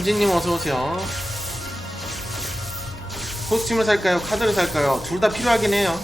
엄진님 어서오세요. 코스튬을 살까요? 카드를 살까요? 둘 다 필요하긴 해요.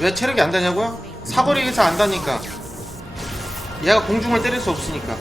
왜 체력이 안 다냐고요? 사거리에서 안 다니까. 얘가 공중을 때릴 수 없으니까.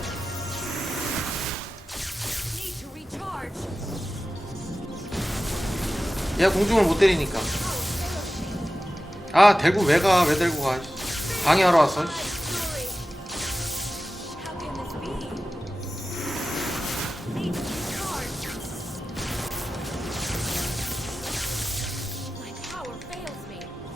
얘가 공중을 못 때리니까. 아, 대구 왜 가? 왜 들고 가? 방해하러 왔어.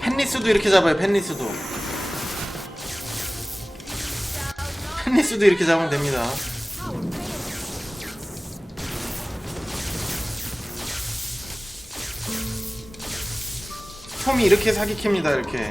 펜리스도 이렇게 잡아요, 펜리스도. 펜리스도 이렇게 잡으면 됩니다. 톰이 이렇게 사기킵니다, 이렇게.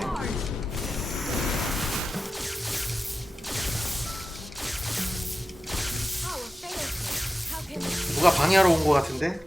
누가 방해하러 온 것 같은데?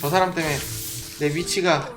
저 사람 때문에 내 위치가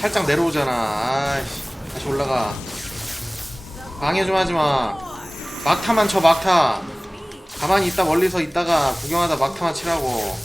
살짝 내려오잖아. 아이씨, 다시 올라가. 방해 좀 하지 마. 막타만 쳐, 막타. 가만히 있다 멀리서 있다가 구경하다 막타만 치라고.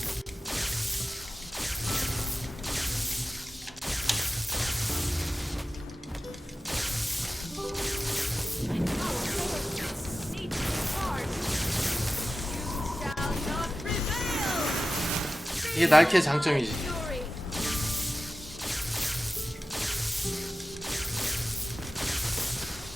이게 날케의 장점이지.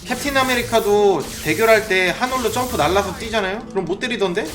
캡틴 아메리카도 대결할 때 하늘로 점프 날라서 뛰잖아요? 그럼 못 때리던데?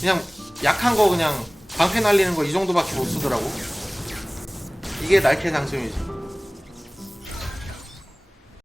그냥 약한 거 그냥 방패 날리는 거 이 정도밖에 못 쓰더라고. 이게 날케의 장점이지.